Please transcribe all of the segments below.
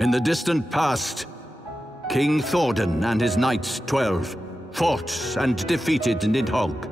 In the distant past, King Thordan and his knights, twelve, fought and defeated Nidhogg.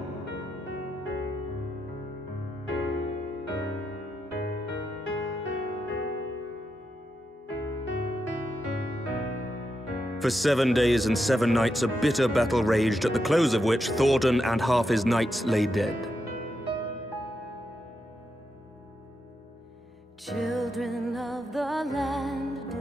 For seven days and seven nights a bitter battle raged, at the close of which Thordan and half his knights lay dead.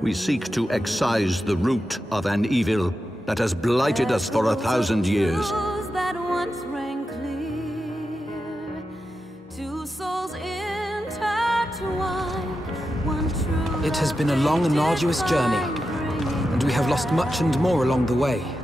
We seek to excise the root of an evil that has blighted us for a thousand years. It has been a long and arduous journey and we have lost much and more along the way.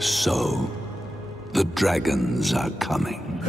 So, the dragons are coming.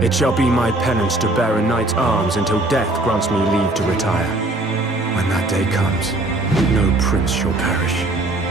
It shall be my penance to bear a knight's arms until death grants me leave to retire. When that day comes, no prince shall perish,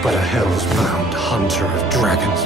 but a hell's-bound hunter of dragons.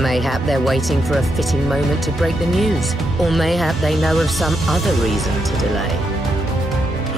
Mayhap they're waiting for a fitting moment to break the news. Or mayhap they know of some other reason to delay.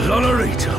Lonorito!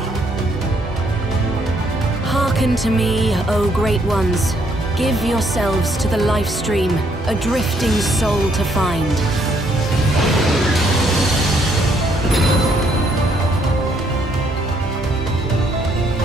Hearken to me, O great ones. Give yourselves to the life stream, a drifting soul to find.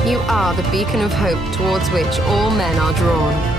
You are the beacon of hope towards which all men are drawn.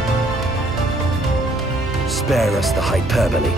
Spare us the hyperbole.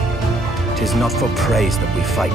Tis not for praise that we fight.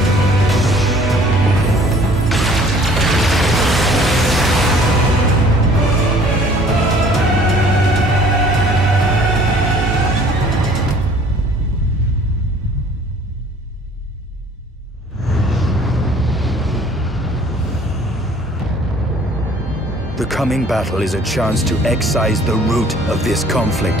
Coming battle is a chance to excise the root of this conflict.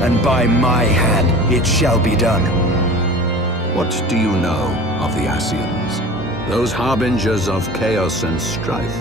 And by my hand, it shall be done. What do you know of the Ascians? Those harbingers of chaos and strife?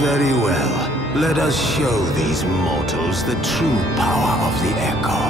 Very well. Let us show these mortals the true power of the Echo.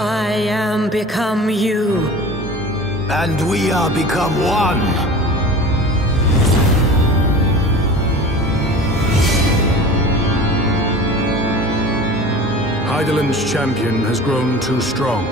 I am become you. And we are become one. Hydaelyn's champion has grown too strong.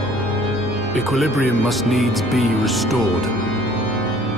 Equilibrium must needs be restored.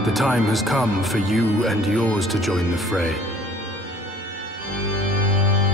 The time has come for you and yours to join the fray.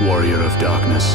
Warrior of Darkness.